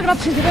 έγραψες ρε.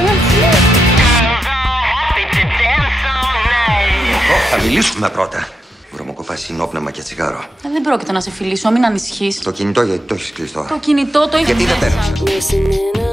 Θα μιλήσουμε πρώτα. Βρωμοκοπάς συνόπνευμα και τσιγάρο. Ε, Δεν πρόκειται να σε φιλήσω, μην ανησυχείς. Το κινητό γιατί το έχεις κλειστό. Το κινητό το είχε Γιατί δεν μέσα. παίρνεις.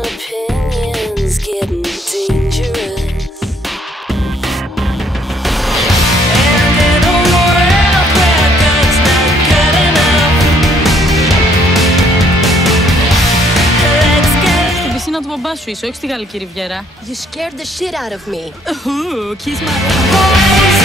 Πισίνα του μπαμπά σου είσαι, όχι στη Γαλλική Ριβιέρα. You scared the shit out of me. Ου, kiss my boys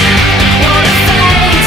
wanna fight.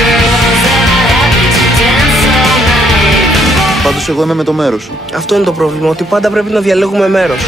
Girls are happy to dance all night. Πάντως εγώ είμαι με το μέρος σου. Αυτό είναι το πρόβλημα, ότι πάντα πρέπει να διαλέγουμε μέρος.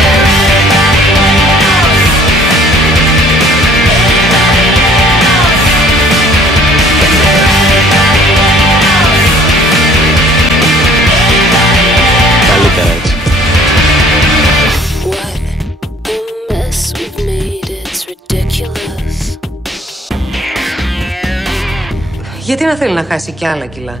Γιατί να θέλει να χάσει κι άλλα κιλά;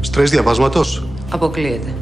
Στρες διαβάσματος. Αποκλείεται.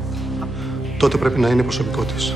Τότε πρέπει να είναι προσωπικό της.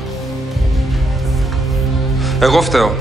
Εγώ φταίω.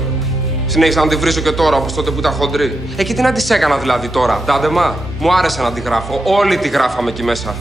Συνέχισα να τη βρίζω και τώρα, όπως τότε που ήταν χοντρή. Εκεί τι να της έκανα δηλαδή τώρα, τάντεμα. Μου άρεσε να τη γράφω. Όλοι τη γράφαμε εκεί μέσα.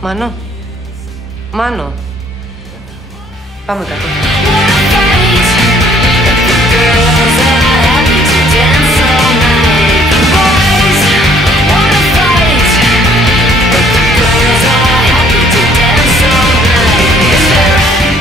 Μάνο. Μάνο. Πάμε κάτω.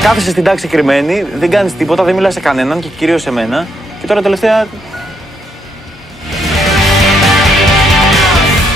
Κάθεσαι στην τάξη κρυμμένη, δεν κάνεις τίποτα, δεν μιλάς σε κανέναν και κυρίως σε μένα. Και τώρα τελευταία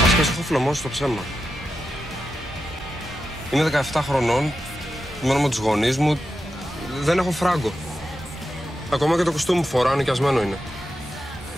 Ας και έχω φλωμώσει το ψέμα. Είμαι 17 χρονών, μένω με τους γονείς μου, δεν έχω φράγκο. Ακόμα και το κουστούμι που φοράω νοικιασμένο είναι.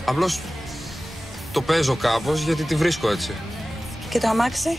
Απλώς το παίζω κάπως γιατί τη βρίσκω έτσι. Και το αμάξι;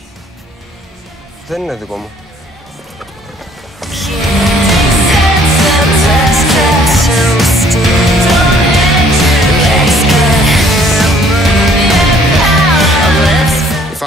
Δεν είναι δικό μου.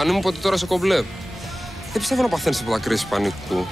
Η φανή μου ποτέ τώρα σε κομπλέ. Δεν πιστεύω να παθαίνεις από τα κρίση πανικού.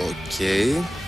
Οκ. wanna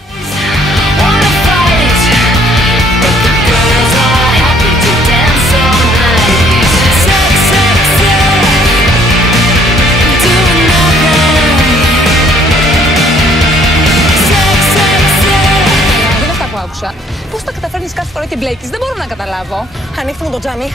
καταφέρνεις κάθε φορά και μπλέκεις, δεν μπορώ να καταλάβω. Ανοίχτε μου το τζάμι.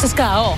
Σε σκάω.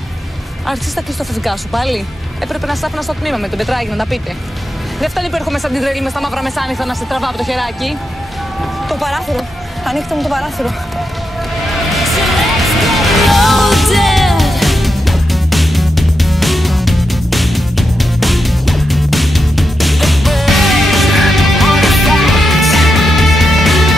Άρχισες τα κλειστό αφεντικά σου πάλι. Έπρεπε να στάθνα στο τμήμα με τον Πετράγη να τα πείτε. Δεν φτάνει που έρχομαι σαν την τρέλη με στα μαύρα μεσάνυχτα να σε τραβάω από το χεράκι. Το παράθυρο. Ανοίχτε μου το παράθυρο.